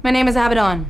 My name is Abaddon.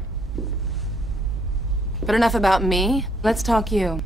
But enough about me. Let's talk you.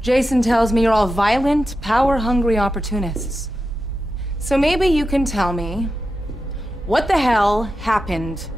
Jason tells me you're all violent, power-hungry opportunists. So maybe you can tell me what the hell happened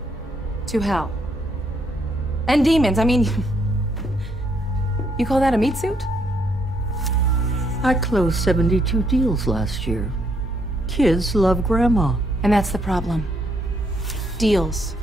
to hell? And demons, I mean, you call that a meat suit? I closed 72 deals last year. Kids love grandma. And that's the problem. Deals.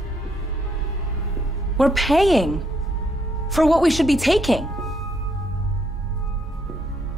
We're paying for what we should be taking.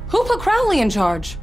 Who put Crowley in charge?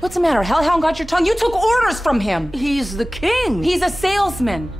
What's the matter? Hellhound got your tongue? You took orders from him! He's the king! He's a salesman.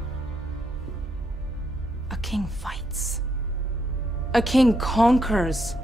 A king fights. A king conquers.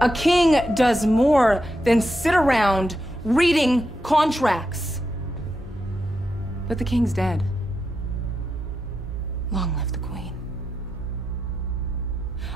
A king does more than sit around reading contracts. But the king's dead. Long live the queen.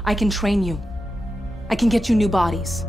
I can train you. I can get you new bodies.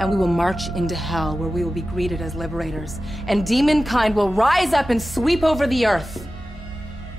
And we will march into hell where we will be greeted as liberators. And demonkind will rise up and sweep over the earth.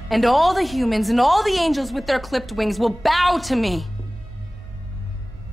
And all the humans and all the angels with their clipped wings will bow to me.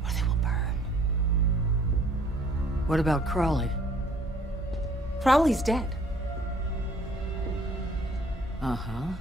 Or they will burn. What about Crowley? Crowley's dead. Uh-huh.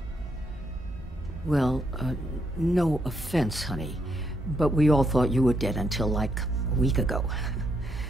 Well, uh, no offense, honey, but we all thought you were dead until like a week ago.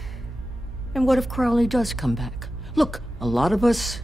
and what if Crowley does come back? Look, a lot of us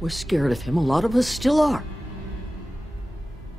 were scared of him. A lot of us still are.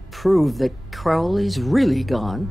Prove that Crowley's really gone,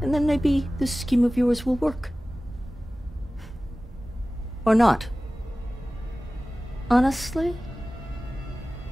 and then maybe this scheme of yours will work. Or not. Honestly,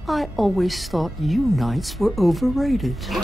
I always thought you knights were overrated. You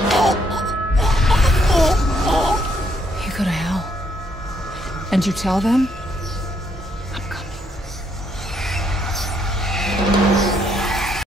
go to hell. And you tell them?